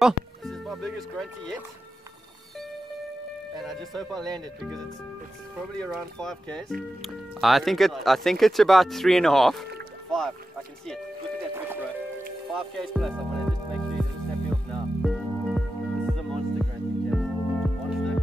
Oh. This is my biggest grunty yet. And I just hope I land it because it's it's probably around five Ks. I think it. I think it's about three and a half. Five. I can see it. Look at that fish, bro. Five Ks plus. I want to just make sure he doesn't snap me off now. This is a monster grunty cat. Monster.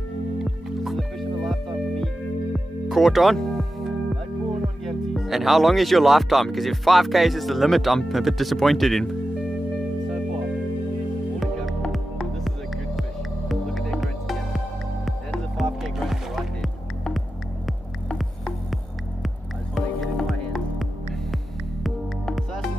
This is a fish of a lifetime for me. Caught on. Mud prawn on Gamtoos. And how long is your lifetime? Because if five k's is the limit, I'm a bit disappointed in.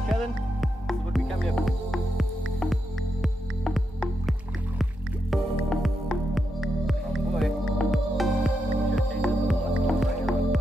And this is what we come here for. Oh boy. Should have changed this a lot more right here, right now.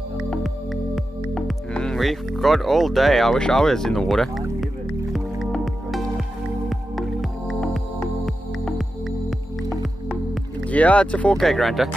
Mm, we've got all day. I wish I was in the water. I'll give it. Yeah, it's a 4k grunter.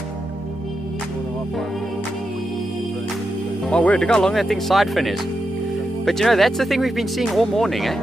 My word, look how long that thing's side fin is. But you know, that's the thing we've been seeing all morning, eh?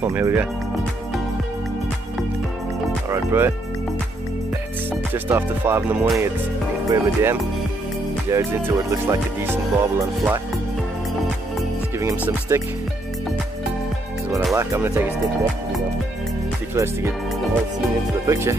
Boom, here we go. Alright, bro. It's just after 5 in the morning, it's Nqweba Dam. Jared's into what looks like a decent barbel on fly. Just giving him some stick. This is what I like. I'm gonna take a step back because I'm too close to get the whole scene into the picture.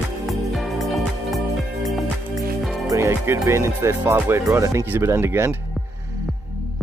Putting a good bend into that five weight rod. I think he's a bit undergunned.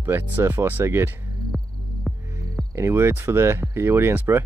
But so far so good. Any words for the, the audience, bro?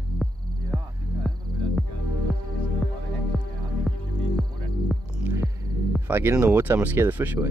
If I get in the water, I'm gonna scare the fish away.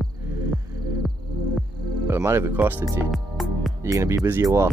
I might have or two. You're gonna be busy a while.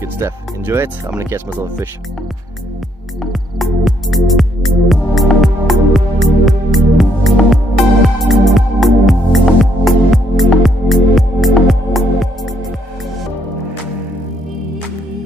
Good stuff. Enjoy it. I'm gonna catch myself a fish.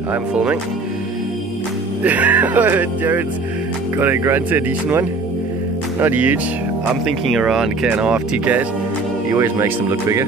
I'm filming. Jared's got a grunter, decent one. Not huge. I'm thinking around a k and a half, two. He always makes them look bigger.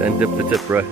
Then dip the tip, bro.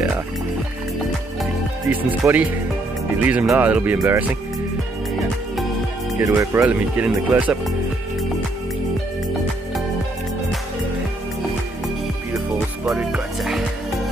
yeah. Decent spotty. If you lose him now, it'll be embarrassing. Good work, bro. Let me get in the close up. Beautiful spotted grunter.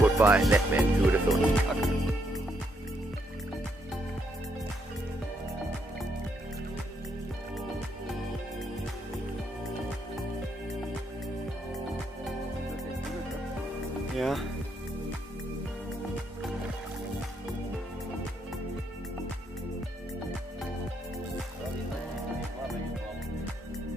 Caught by that man. Who would have thought?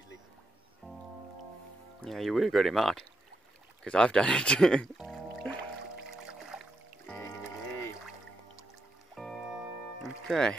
Easily. Yeah, you would have got him out. Because I've done it. okay.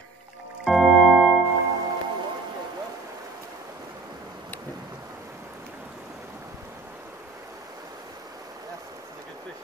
Yes, a good fish.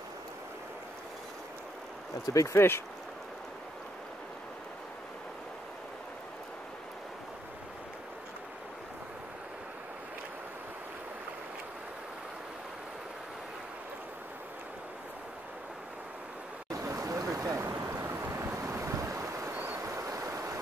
That's a big fish.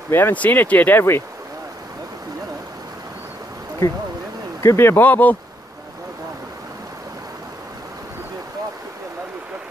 We haven't seen it yet, have we? Look at the yellow. Could- whatever it is. Could be a barbel. No, it's not a barbel. Could be a carp, could be a lovely flip.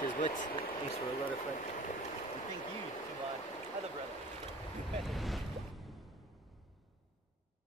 Cheers, Wits. Thanks for a lot of fun. And thank you to my other brother.